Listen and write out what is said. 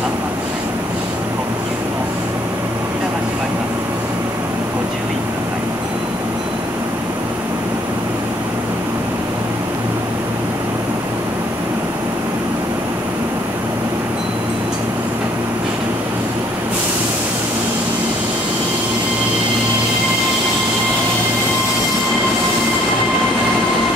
Anfang.